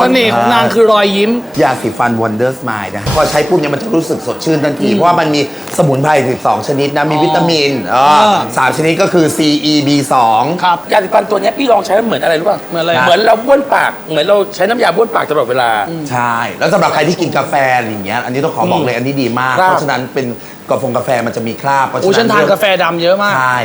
เสน่ห์ของนางคือรอยยิ้ม ยาสีฟัน Wonder Smile นะ พอใช้ปุ๊บเนี่ยมันจะรู้สึกสดชื่นทันที เพราะว่ามันมีสมุนไพร 12 ชนิดนะ มีวิตามินเอออ่าสามชนิดก็คือ C E B 2 ครับยาสีฟันตัวเนี้ยพี่ลองใช้แล้วเหมือนอะไรรู้ป่ะเหมือนอะไรเหมือนเราบ้วนปาก เหมือนเราใช้น้ำยาบ้วนปากตลอดเวลา ใช่ แล้วสำหรับใครที่กินกาแฟอะไรอย่างเงี้ย อันนี้ต้องขอบอกเลยอันนี้ดีมากครับเพราะฉะนั้นเป็นกาแฟกาแฟมันจะมีคราบเพราะโอ้ฉันฉะทานกาแฟดำเยอะมาก ใช่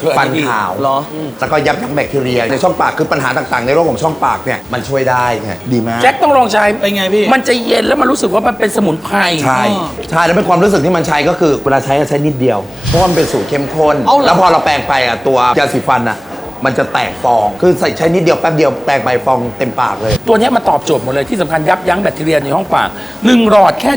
คืออัฟันนนี้ดี ขาวเหรอแล้วก็ยับยั้งแบคทีเรีย ในช่องปากคือปัญหาต่างๆ ในโรคของช่องปากเนี่ยมันช่วยได้ไงดีมาก แจ็คต้องลองใช้เป็นไงพี่ มันจะเย็นแล้วมันรู้สึกว่ามันเป็นสมุนไพร ใช่อ๋อใช่แล้วเป็นความรู้สึกที่มันใช้ก็คือเวลาใช้อะใช้นิดเดียว เพราะว่ามันเป็นสูตรเข้มข้น เอาเหรอ แล้วพอเราแปรงไปอะตัวยาสีฟันอะ มันจะแตกฟอง คือใส่ใช้นิดเดียวแป๊บเดียวแปรงไปฟองเต็มปากเลย ตัวเนี้ยมันตอบโจทย์หมดเลยที่สำคัญยับยั้งแบคทีเรียในห้องปากหนึ่งหลอดแค่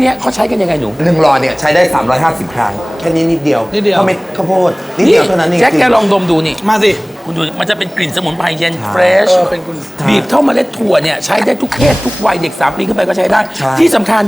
เนี้ยเขาใช้กันยังไงหนู หนึ่งหลอดเนี่ยใช้ได้ 350 ครั้ง แค่นี้นิดเดียวนิดเดียว ข้าวเม็ดข้าวโพดนิดเดียวเท่านั้นเองแจ็คแกลองดมดูนี่ มาสิ คุณดูมันจะเป็นกลิ่นสมุนไพรเย็นใช่เฟรชเออเป็นคุณบีบเท่าเมล็ดถั่วเนี่ยใช้ได้ทุกเพศทุกวัยเด็กสามปีขึ้นไปก็ใช้ได้ ใช่ ที่สำคัญ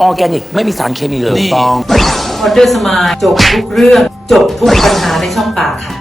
ออร์แกนิกไม่มีสารเคมีเลยนี่ต้องออเดอร์สมายจบทุกเรื่อง จบทุกปัญหาในช่องปากค่ะ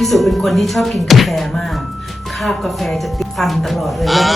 พี่สุเป็นคนที่ชอบกินกาแฟมาก คาบกาแฟจะติดฟันตลอดเลยแล้ว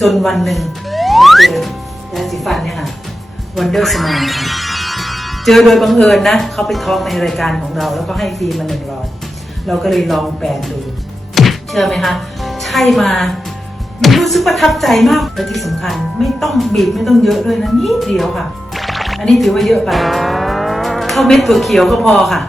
จนวันหนึ่งมาเจอยาสีฟันเนี่ยค่ะวันเดอร์สมายค่ะเจอโดยบังเอิญนะเขาไปทอล์กในรายการของเรา แล้วก็ให้ฟรีมาหนึ่งร้อยเราก็เลยลองแปลงดู เชื่อไหมคะใช่มามันรู้สึกประทับใจมากและที่สำคัญไม่ต้องบีบไม่ต้องเยอะด้วยนะนิดเดียวค่ะ อันนี้ถือว่าเยอะไปข้าวเม็ดถั่วเขียวก็พอค่ะ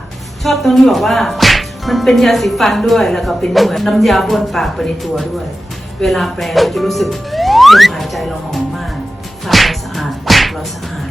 ชอบตรงที่บอกว่า มันเป็นยาสีฟันด้วย แล้วก็เป็นเหมือนน้ำยาบ้วนปากไปในตัวด้วย เวลาแปรงเราจะรู้สึกลมหายใจเราหอมมากปากเราสะอาดปากเราสะอาด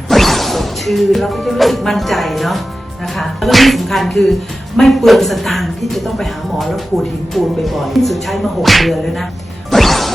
สดชื่นเราก็จะรู้สึกมั่นใจเนาะนะคะแล้วก็ที่สำคัญคือไม่เปลืองสตางค์ที่จะต้องไปหาหมอแล้วขูดหินปูนบ่อยๆที่สุดใช้มาหกเดือนแล้วนะ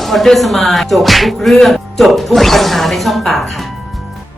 ออเดอร์สมายจบทุกเรื่องจบทุกปัญหาในช่องปากค่ะ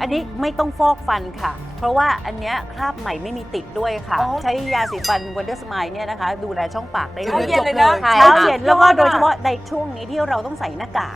อันนี้ไม่ต้องฟอกฟันค่ะ เพราะว่าอันเนี้ยคราบใหม่ไม่มีติดด้วยค่ะ อ๋อใช้ยาสีฟัน Wonder Smile เนี่ยนะคะ ดูแลช่องปากได้เช้าเย็นเลยนะเช้าเย็นแล้วก็โดยเฉพาะในช่วงนี้ที่เราต้องใส่หน้ากาก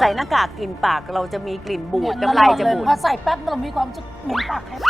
ใส่หน้ากากกลิ่นปากเราจะมีกลิ่นบูดน้ำลายจะบูด พอใส่แป๊บเรามีความรู้สึกเหมือนปากแห้ง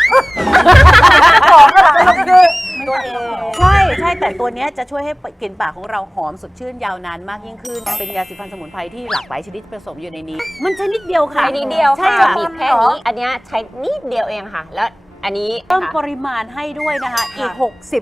ตัวเองใช่ใช่แต่ตัวเนี้ยจะช่วยให้กลิ่นปากของเราหอมสดชื่นยาวนานมากยิ่งขึ้น เป็นยาสีฟันสมุนไพรที่หลากหลายชนิดผสมอยู่ในนี้ มันใช้นิดเดียวค่ะใช้นิดเดียวใช่ค่ะค่ะบีบแค่นี้ อันเนี้ยใช้นิดเดียวเองค่ะ แล้ว อันนี้เพิ่มค่ะปริมาณให้ด้วยนะคะ อีก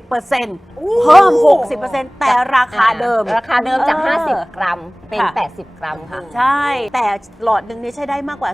60%เพิ่ม 60%แต่ราคาเดิม ราคาเดิมจากเออ50 กรัม เป็น ค่ะ 80 กรัมค่ะ ใช่ แต่หลอดหนึ่งนี้ใช้ได้มากกว่า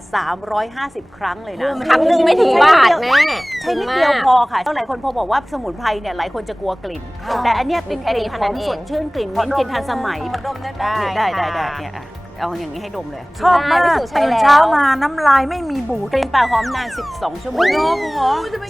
350 ครั้งเลยนะครั้งหนึ่งไม่ถึงบาทแม่ ใช้นิดเดียวพอค่ะหลายคนพอบอกว่าสมุนไพรเนี่ยหลายคนจะกลัวกลิ่นแต่อันเนี้ยเป็นมีแค่กนี้ลิ่นหเท่าอนั้มนเองสดชื่นกลิ่นมิ้นท์กลิ่นทันสมัย ขอดมได้ไหม ได้ได้ได้ได้ค่ะเนี่ยอะ เอาอย่างนี้ให้ดมเลยชอบมากพี่สุใช้ตื่นแล้วเช้ามาน้ำลายไม่มีบูดกลิ่นปากหอมนาน 12 ชั่วโมง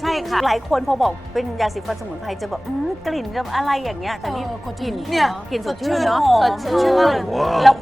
ใช่ค่ะ หลายคนพอบอกเป็นยาสีฟันสมุนไพรจะแบบอืมกลิ่นแบบอะไรอย่างเงี้ยแต่นี่เออกลิ่นเนี่ยกลิ่นสดชื่นเนาะสดชื่นแล้ว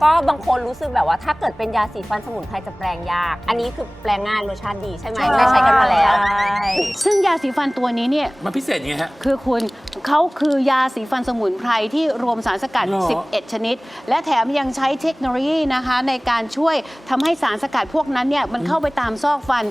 ก็บางคนรู้สึกแบบว่าถ้าเกิดเป็นยาสีฟันสมุนไพรจะแปลงยาก อันนี้คือแปลงง่ายรสชาติดีใช่ไหมแม่ใช้กันมาแล้ว ซึ่งยาสีฟันตัวนี้เนี่ย มันพิเศษยังไงฮะ คือคุณเขาคือยาสีฟันสมุนไพรที่รวมสารสกัดเหรอ 11 ชนิด และแถมยังใช้เทคโนโลยีนะคะ ในการช่วยทำให้สารสกัดพวกนั้นเนี่ยมันเข้าไปตามซอกฟัน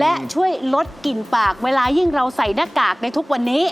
และช่วยลดกลิ่นปาก เวลายิ่งเราใส่หน้ากากในทุกวันนี้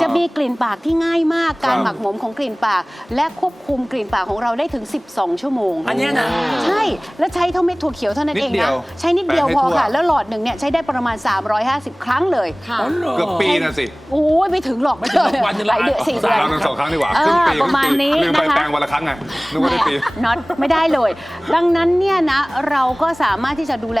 จะมีกลิ่นปากที่ง่ายมากการหมักหมมของกลิ่นปาก และควบคุมกลิ่นปากของเราได้ถึง 12 ชั่วโมงอันเนี้ยนะ ใช่ แล้วใช้เท่าเม็ดถั่วเขียวเท่านั้นนิเอดงเดีนะ ยวใช้นิดเดียวแปะให้พอทั่ว ค่ะ แล้วหลอดหนึ่งเนี่ยใช้ได้ประมาณ 350 ครั้งเลยอ๋อเหรอเกือบปีนะสิโอ้ยไม่ถึงหรอกไม่ถึงหรอกวันหนึ่งหลายเดือนละสี่สาเดือนครั้งหนึ่งสองครั้งดีกว่าเออครึ่งปีประมาณนี้ลืมไปนะคะ แปลงวันละครั้งไงนึกว่าได้ปี น็อตไม่ได้เลย ดังนั้นเนี่ยนะเราก็สามารถที่จะดูแล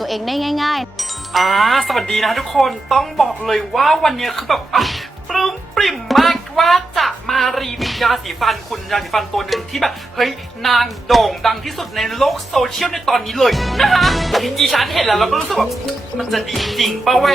ตัวเองได้ง่ายอ่าสวัสดีนะทุกคนต้องบอกเลยว่าวันนี้คือแบบอะปลื้มปริ่มมากว่าจะ มารีวิวยาสีฟันคุณยาสีฟันตัวหนึ่งที่แบบ เฮ้ย นางโด่งดังที่สุดในโลกโซเชียลในตอนนี้เลยนะคะดิฉันเห็นแล้วเราก็รู้สึกว่ามันจะดีจริงปะแหว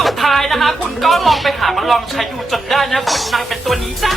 สุดท้ายนะคะ คุณก็ลองไปหามาลองใช้ดูจนได้นะ คุณนางเป็นตัวนี้จ้า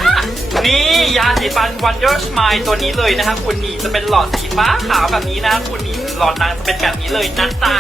นี่ยาสีฟัน Wonder Smile ตัวนี้เลยนะคะ คุณนี่จะเป็นหลอดสีฟ้าขาวแบบนี้นะ คุณนี่หลอดนางจะเป็นแบบนี้เลยนะจ๊ะ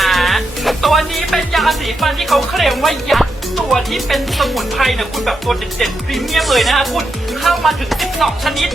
ตัวนี้เป็นยาสีฟันที่เขาเคลมว่ายัด ตัวที่เป็นสมุนไพรเนี่ยคุณแบบตัวเด็ดๆพรีเมียมเลยนะฮะคุณเข้ามาถึง 12 ชนิด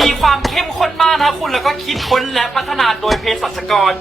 มีความเข้มข้นมากนะคุณแล้วก็คิดค้นและพัฒนาโดยเภสัชกร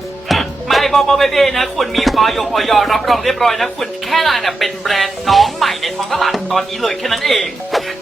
บอบอเบเบนะ คุณมีออยออยรับรองเรียบร้อยนะ คุณแค่นางเนี่ยเป็นแบรนด์น้องใหม่ในท้องตลาดตอนนี้เลยแค่นั้นเอง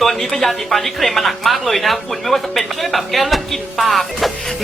ตัวนี้เป็นยาสีฟันที่เคลมมาหนักมากเลยนะ คุณไม่ว่าจะเป็นช่วยแบบแก้เรื่องกลิ่นปาก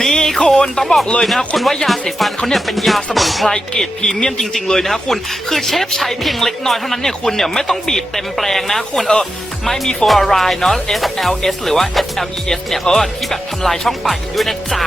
นี่คุณต้องบอกเลยนะคุณว่ายาสีฟันเขาเนี่ยเป็นยาสมุนไพรเกรดพรีเมียมจริง ๆเลยนะคุณ คือเชฟใช้เพียงเล็กน้อยเท่านั้นเนี่ยคุณเนี่ยไม่ต้องบีบเต็มแปลงนะคุณเออ ไม่มีฟลูออไรด์เนาะ SLS หรือว่า SLES เนี่ยเออที่แบบทำลายช่องปากอีกด้วยนะจ๊ะ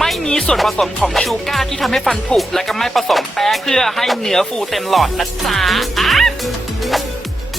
ไม่มีส่วนผสมของชูการ์ที่ทำให้ฟันผุและก็ไม่ผสมแป้งเพื่อให้เนื้อฟูเต็มหลอดนะจ๊ะอะ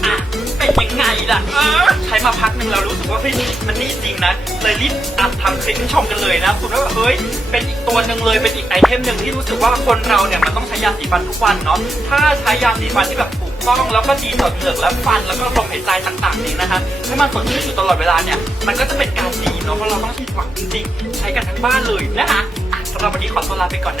อะเป็นยังไงล่ะเออใช้มาพักหนึ่งเรารู้สึกว่าเฮ้ยมันนี่จริงนะ เลยรีบอัดทำคลิปให้ชมกันเลยนะคุณว่าเฮ้ยเป็นอีกตัวหนึ่งเลยเป็นอีกไอเทมหนึ่งที่รู้สึกว่าคนเราเนี่ยมันต้องใช้ยาสีฟันทุกวันเนาะถ้าใช้ยาสีฟันที่แบบ กต้องแล้วก็ดีต่อเหงือกและฟันแล้วก็ลมหายใจต่างๆนี้นะคะให้มันสดชื่นอยู่ตลอดเวลาเนี่ยมันก็จะเป็นการดีเนาะเพราะเราต้องฉีดหวังจริงๆใช้กันทั้งบ้านเลยนะคะอะสำหรับวันนี้ขอตัวลาไปก่อนน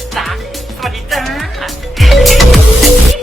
ะจ๊ะสวัสดีจ้า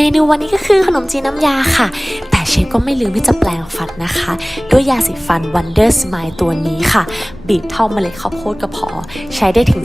เมนูวันนี้ก็คือขนมจีนน้ำยาค่ะ แต่เชฟก็ไม่ลืมที่จะแปลงฟันนะคะ ด้วยยาสีฟัน Wonder Smile ตัวนี้ค่ะ บีบเท่าเมล็ดข้าวโพดก็พอใช้ได้ถึง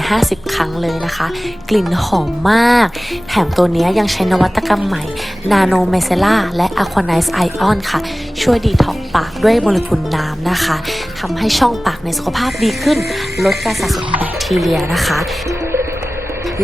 350 ครั้งเลยนะคะ กลิ่นหอมมาก แถมตัวนี้ยังใช้นวัตกรรมใหม่ Nano m i c e l l a และ Aquanize Ion ค่ะ ช่วยดีท็อกปากด้วยโมเลกุลน้ำนะคะทำให้ช่องปากในสุขภาพดีขึ้น ลดการสะสมแบคทีเรียนะคะ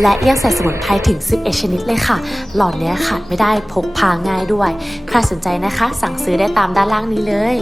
และยังใส่สมุนไพรถึง 11 ชนิดเลยค่ะ หลอดเนี้ยขาดไม่ได้พกพาง่ายด้วย ใครสนใจนะคะ สั่งซื้อได้ตามด้านล่างนี้เลย